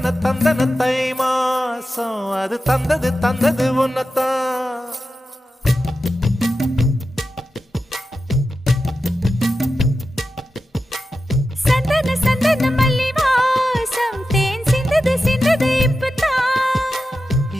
தந்தன தந்தன தை மாசம். அது தந்தது தந்தது உன்னத்தான்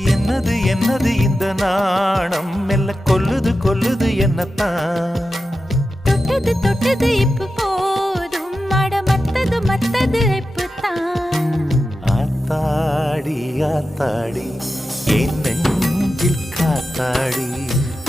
என்னது என்னது இந்த நாணம்? மெல்ல கொல்லுது கொல்லுது என்னத்தான் தொட்டது தொட்டது இப்ப ஆத்தாடி ஆத்தாடி என் நெஞ்சில் காத்தாடி.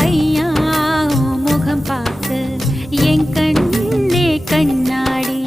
ஐயா முகம் பார்த்து என் கண்ணே கண்ணாடி.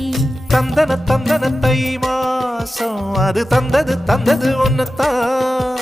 தந்தன தந்தன தை மாசம் அது தந்தது தந்தது ஒன்னத்தான்